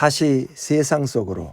다시 세상 속으로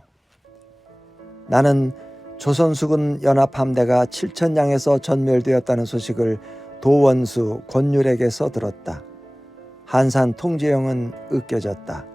나는 조선수군 연합함대가 칠천량에서 전멸되었다는 소식을 도원수 권율에게서 들었다. 한산 통제영은 으깨졌다.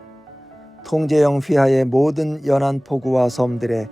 통제영 휘하의 모든 연안 포구와 섬들에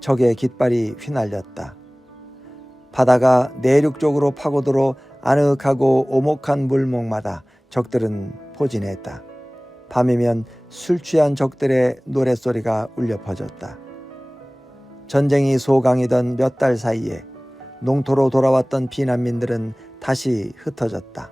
적의 깃발이 휘날렸다. 바다가 내륙 쪽으로 파고들어 아늑하고 오목한 물목마다 적들은 포진했다. 밤이면 술 취한 적들의 노랫소리가 울려 퍼졌다. 전쟁이 소강이던 몇 달 사이에 농토로 돌아왔던 피난민들은 다시 흩어졌다.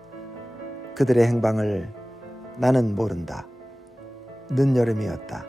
그들의 행방을 나는 모른다. 늦여름이었다.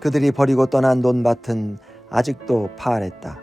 그들이 버리고 떠난 논밭은 아직도 파랬다.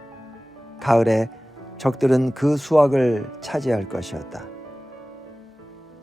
가을에 적들은 그 수확을 차지할 것이었다.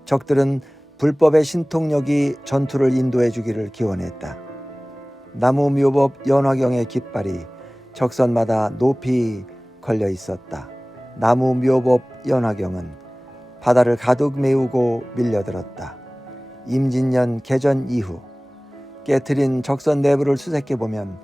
적들은 불법의 신통력이 전투를 인도해 주기를 기원했다. 나무 묘법 연화경의 깃발이 적선마다 높이 걸려 있었다. 나무 묘법 연화경은 바다를 가득 메우고 밀려들었다. 임진년 개전 이후 깨트린 적선 내부를 수색해 보면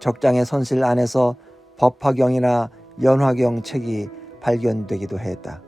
적장의 선실 안에서 법화경이나 연화경 책이 발견되기도 했다.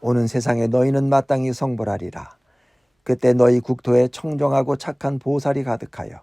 오는 세상에 너희는 마땅히 성불하리라. 그때 너희 국토에 청정하고 착한 보살이 가득하여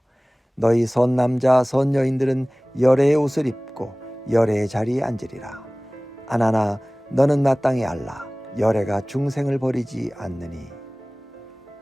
너희 선남자 선여인들은 열애의 옷을 입고 열애의 자리에 앉으리라. 아나나 너는 마땅히 알라. 열애가 중생을 버리지 않느니.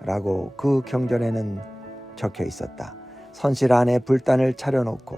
라고 그 경전에는 적혀 있었다. 선실 안에 불단을 차려놓고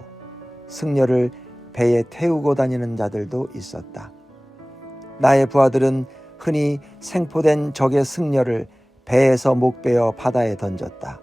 승려를 배에 태우고 다니는 자들도 있었다. 나의 부하들은 흔히 생포된 적의 승려를 배에서 목 베어 바다에 던졌다.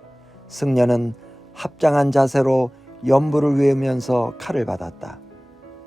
승려는 합장한 자세로 연부를 외우면서 칼을 받았다.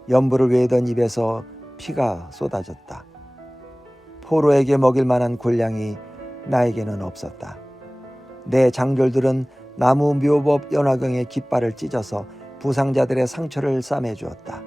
연부를 외던 입에서 피가 쏟아졌다. 포로에게 먹일 만한 군량이 나에게는 없었다. 내 장졸들은 나무 묘법 연화경의 깃발을 찢어서 부상자들의 상처를 싸매 주었다.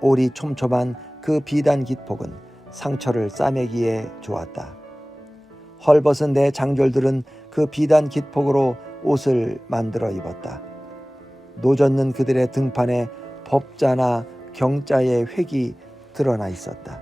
오리 촘촘한 그 비단 깃폭은 상처를 싸매기에 좋았다. 헐벗은 내 장졸들은 그 비단 깃폭으로 옷을 만들어 입었다. 노젓는 그들의 등판에 법자나 경자의 획이 드러나 있었다.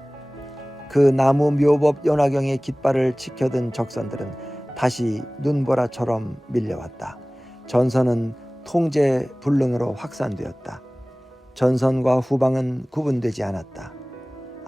그 나무 묘법 연화경의 깃발을 지켜든 적선들은 다시 눈보라처럼 밀려왔다. 전선은 통제 불능으로 확산되었다. 전선과 후방은 구분되지 않았다.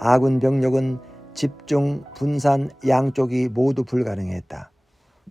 아군 병력은 집중, 분산 양쪽이 모두 불가능했다.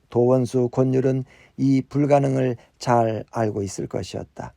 도원수 권율은 이 불가능을 잘 알고 있을 것이었다.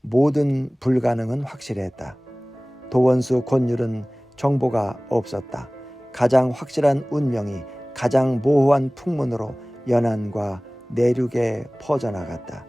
모든 불가능은 확실했다. 도원수 권율은 정보가 없었다. 가장 확실한 운명이 가장 모호한 풍문으로 연안과 내륙에 퍼져나갔다.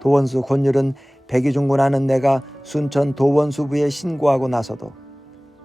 도원수 권율은 백이중군하는 내가 순천 도원수부에 신고하고 나서도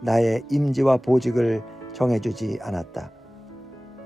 나의 임지와 보직을 정해주지 않았다.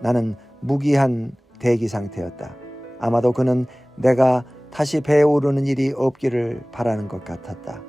나는 무기한 대기 상태였다. 아마도 그는 내가 다시 배에 오르는 일이 없기를 바라는 것 같았다.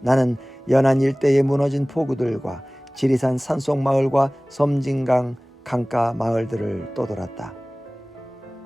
나는 연안 일대에 무너진 포구들과 지리산 산속 마을과 섬진강 강가 마을들을 떠돌았다.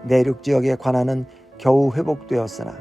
내륙 지역의 관할은 겨우 회복되었으나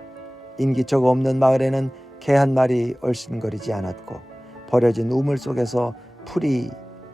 인기척 없는 마을에는 개 한 마리 얼씬거리지 않았고 버려진 우물 속에서 풀이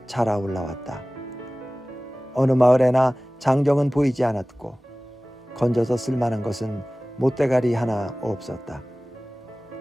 자라 올라왔다. 어느 마을에나 장정은 보이지 않았고 건져서 쓸만한 것은 못대가리 하나 없었다.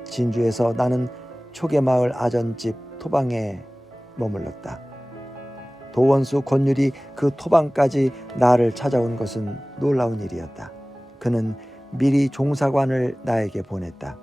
진주에서 나는 초계마을 아전집 토방에 머물렀다. 도원수 권율이 그 토방까지 나를 찾아온 것은 놀라운 일이었다. 그는 미리 종사관을 나에게 보냈다.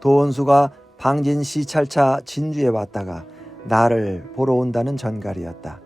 도원수가 방진 시찰차 진주에 왔다가 나를 보러 온다는 전갈이었다.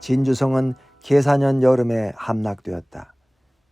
진주성은 계사년 여름에 함락되었다.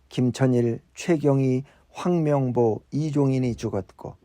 김천일, 최경희, 황명보, 이종인이 죽었고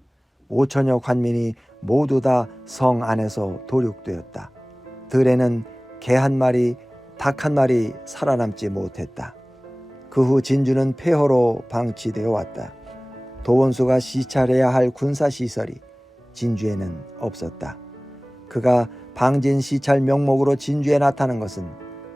오천여 관민이 모두 다 성 안에서 도륙되었다. 들에는 개 한 마리, 닭 한 마리 살아남지 못했다. 그 후 진주는 폐허로 방치되어 왔다. 도원수가 시찰해야 할 군사 시설이 진주에는 없었다. 그가 방진 시찰 명목으로 진주에 나타난 것은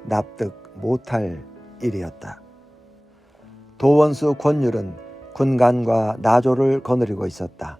납득 못할 일이었다. 도원수 권율은 군간과 나조를 거느리고 있었다.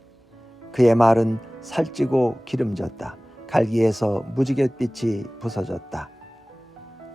그의 말은 살찌고 기름졌다. 갈기에서 무지갯빛이 부서졌다.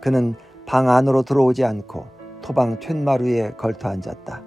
그는 방 안으로 들어오지 않고 토방 툇마루에 걸터 앉았다.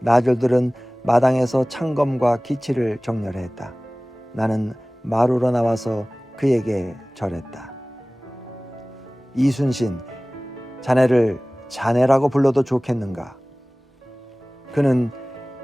나졸들은 마당에서 창검과 기치를 정렬했다. 나는 마루로 나와서 그에게 절했다. 이순신, 자네를 자네라고 불러도 좋겠는가? 그는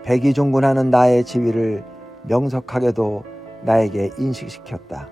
백이종군하는 나의 지위를 명석하게도 나에게 인식시켰다.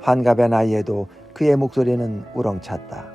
환갑의 나이에도 그의 목소리는 우렁찼다.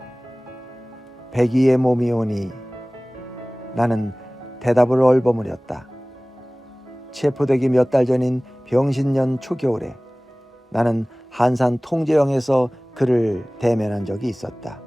백이의 몸이 오니 나는 대답을 얼버무렸다. 체포되기 몇 달 전인 병신년 초겨울에 나는 한산 통제영에서 그를 대면한 적이 있었다.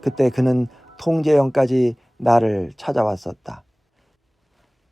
그때 그는 통제영까지 나를 찾아왔었다.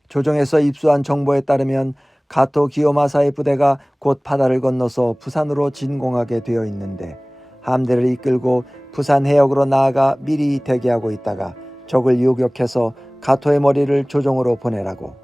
조정에서 입수한 정보에 따르면 가토 기요마사의 부대가 곧 바다를 건너서 부산으로 진공하게 되어 있는데 함대를 이끌고 부산 해역으로 나아가 미리 대기하고 있다가 적을 요격해서 가토의 머리를 조정으로 보내라고.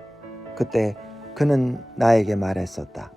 그때 그는 나에게 말했었다.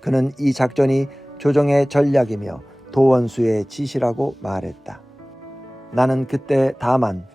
그는 이 작전이 조정의 전략이며 도원수의 지시라고 말했다. 나는 그때 다만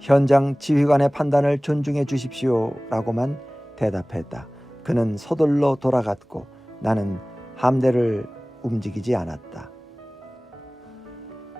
현장 지휘관의 판단을 존중해 주십시오 라고만 대답했다. 그는 서둘러 돌아갔고 나는 함대를 움직이지 않았다.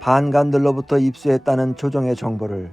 반간들로부터 입수했다는 조정의 정보를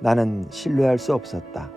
나는 신뢰할 수 없었다.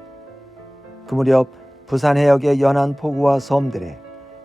그 무렵 부산 해역의 연안 포구와 섬들에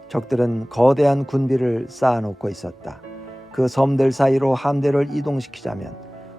적들은 거대한 군비를 쌓아놓고 있었다. 그 섬들 사이로 함대를 이동시키자면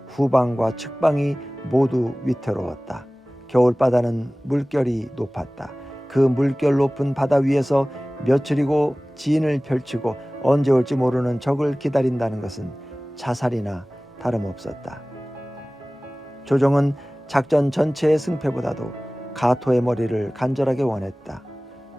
후방과 측방이 모두 위태로웠다. 겨울바다는 물결이 높았다. 그 물결 높은 바다 위에서 며칠이고 진을 펼치고 언제 올지 모르는 적을 기다린다는 것은 자살이나 다름없었다. 조정은 작전 전체의 승패보다도 가토의 머리를 간절하게 원했다.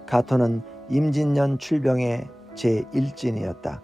가토는 임진년 출병의 제1진이었다.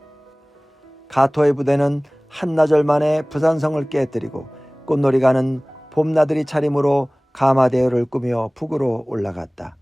가토의 부대는 한나절 만에 부산성을 깨뜨리고 꽃놀이 가는 봄나들이 차림으로 가마대열을 꾸며 북으로 올라갔다.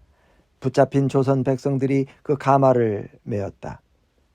붙잡힌 조선 백성들이 그 가마를 메었다.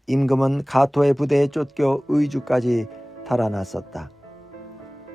임금은 가토의 부대에 쫓겨 의주까지 달아났었다.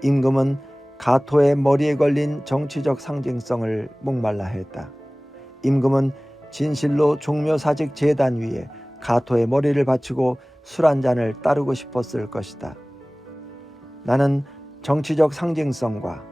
임금은 가토의 머리에 걸린 정치적 상징성을 목말라 했다. 임금은 진실로 종묘사직 재단 위에 가토의 머리를 바치고 술 한 잔을 따르고 싶었을 것이다. 나는 정치적 상징성과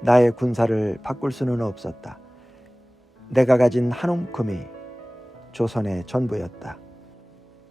나의 군사를 바꿀 수는 없었다. 내가 가진 한 움큼이 조선의 전부였다.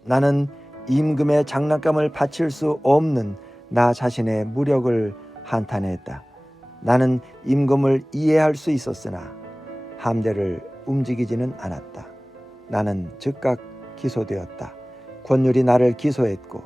나는 임금의 장난감을 바칠 수 없는 나 자신의 무력을 한탄했다. 나는 임금을 이해할 수 있었으나 함대를 움직이지는 않았다. 나는 즉각 기소되었다. 권율이 나를 기소했고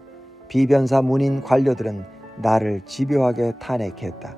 비변사 문인 관료들은 나를 집요하게 탄핵했다.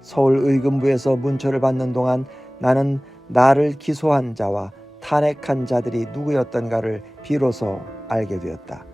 서울 의금부에서 문초를 받는 동안 나는 나를 기소한 자와 탄핵한 자들이 누구였던가를 비로소 알게 되었다.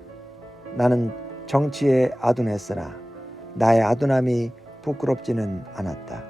나는 정치에 아둔했으나 나의 아둔함이 부끄럽지는 않았다.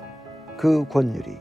그 권율이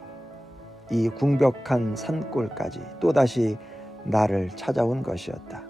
이 궁벽한 산골까지 또다시 나를 찾아온 것이었다.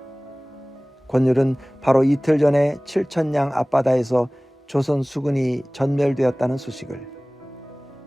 권율은 바로 이틀 전에 칠천량 앞바다에서 조선 수군이 전멸되었다는 소식을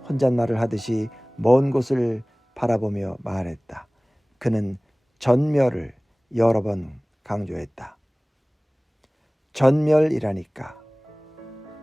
혼잣말을 하듯이 먼 곳을 바라보며 말했다. 그는 전멸을 여러 번 강조했다. 전멸이라니까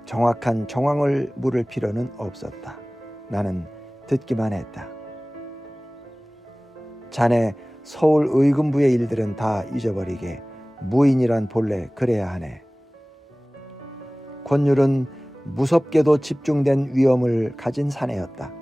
정확한 정황을 물을 필요는 없었다. 나는 듣기만 했다. 자네 서울 의금부의 일들은 다 잊어버리게 무인이란 본래 그래야 하네. 권율은 무섭게도 집중된 위험을 가진 사내였다.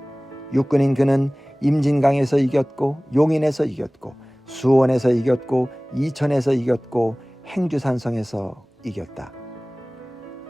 육군인 그는 임진강에서 이겼고 용인에서 이겼고 수원에서 이겼고 이천에서 이겼고 행주산성에서 이겼다.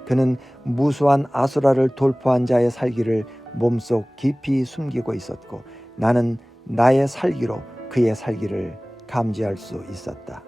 그는 무수한 아수라를 돌파한 자의 살기를 몸속 깊이 숨기고 있었고 나는 나의 살기로 그의 살기를 감지할 수 있었다.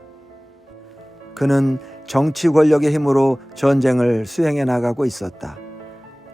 그는 정치 권력의 힘으로 전쟁을 수행해 나가고 있었다.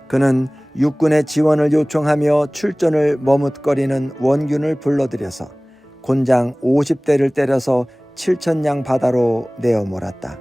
그는 육군의 지원을 요청하며 출전을 머뭇거리는 원균을 불러들여서 곤장 50대를 때려서 칠천냥 바다로 내어 몰았다.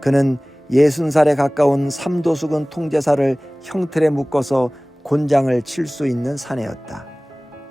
그는 예순 살에 가까운 삼도수군 통제사를 형틀에 묶어서 곤장을 칠 수 있는 사내였다.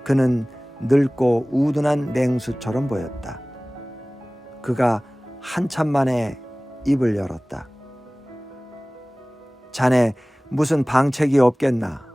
그는 늙고 우둔한 맹수처럼 보였다. 그가 한참 만에 입을 열었다. 자네 무슨 방책이 없겠나?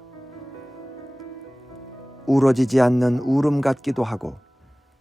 우러지지 않는 울음 같기도 하고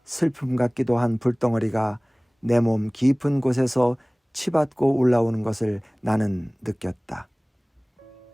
슬픔 같기도 한 불덩어리가 내 몸 깊은 곳에서 치받고 올라오는 것을 나는 느꼈다.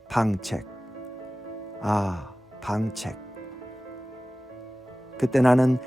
방책. 아, 방책. 그때 나는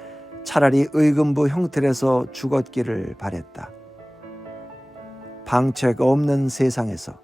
차라리 의금부 형틀에서 죽었기를 바랬다. 방책 없는 세상에서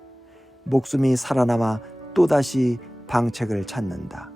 목숨이 살아남아 또다시 방책을 찾는다.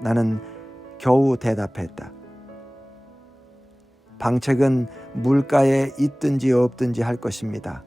나는 겨우 대답했다. 방책은 물가에 있든지 없든지 할 것입니다.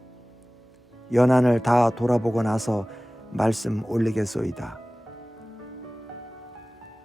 연안을 다 돌아보고 나서 말씀 올리겠소이다.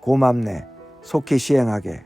고맙네. 속히 시행하게.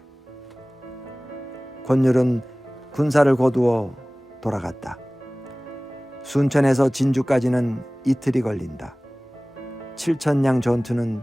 권율은 군사를 거두어 돌아갔다. 순천에서 진주까지는 이틀이 걸린다. 칠천량 전투는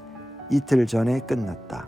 이틀 전에 끝났다.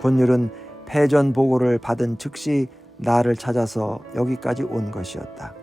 권율은 패전 보고를 받은 즉시 나를 찾아서 여기까지 온 것이었다.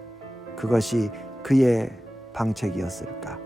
그것이 그의 방책이었을까?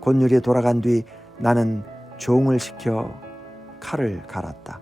권율이 돌아간 뒤 나는 종을 시켜 칼을 갈았다.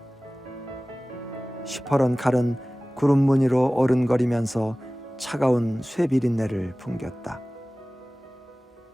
시퍼런 칼은 구름 무늬로 어른거리면서 차가운 쇠 비린내를 풍겼다.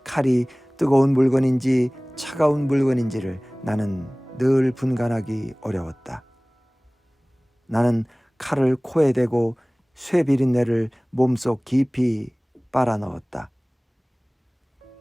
칼이 뜨거운 물건인지 차가운 물건인지를 나는 늘 분간하기 어려웠다. 나는 칼을 코에 대고 쇠 비린내를 몸속 깊이 빨아 넣었다.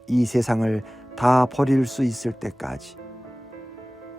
이 세상을 다 버릴 수 있을 때까지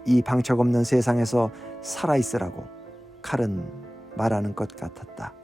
이 방책 없는 세상에서 살아 있으라고 칼은 말하는 것 같았다.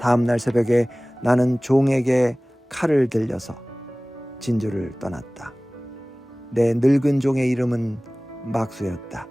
다음 날 새벽에 나는 종에게 칼을 들려서 진주를 떠났다. 내 늙은 종의 이름은 막수였다.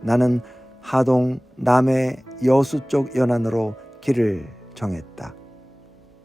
나는 하동 남해 여수 쪽 연안으로 길을 정했다.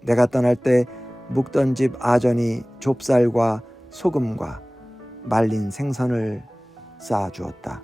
내가 떠날 때 묵던 집 아전이 좁쌀과 소금과 말린 생선을 쌓아 주었다.